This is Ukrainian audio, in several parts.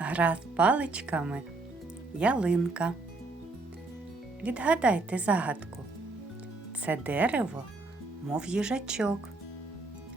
Гра з паличками ялинка. Відгадайте загадку. Це дерево, мов їжачок.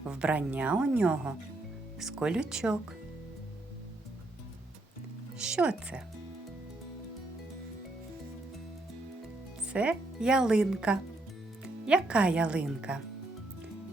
Вбрання у нього з колючок. Що це? Це ялинка. Яка ялинка?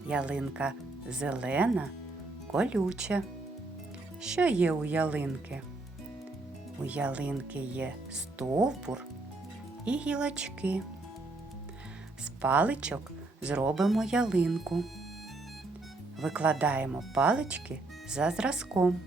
Ялинка зелена, колюча. Що є у ялинки? У ялинки є стовбур і гілочки. З паличок зробимо ялинку. Викладаємо палички за зразком.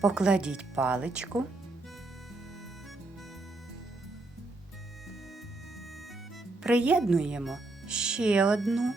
Покладіть паличку. Приєднуємо ще одну.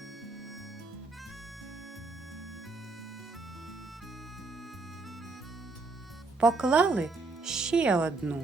Поклали ще одну.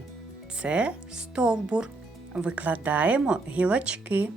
Це стовбур. Викладаємо гілочки.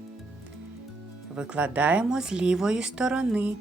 Викладаємо з лівої сторони.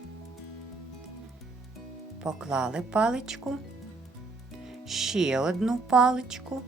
Поклали паличку. Ще одну паличку.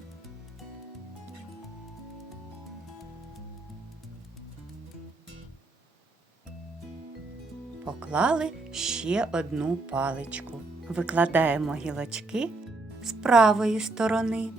Поклали ще одну паличку. Викладаємо гілочки з правої сторони.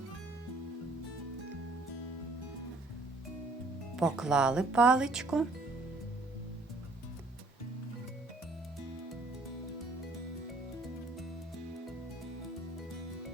Поклали паличку.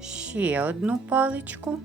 Ще одну паличку.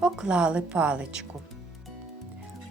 Поклали паличку.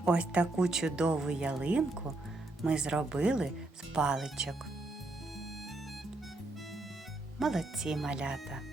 Ось таку чудову ялинку ми зробили з паличок. Молодці малята!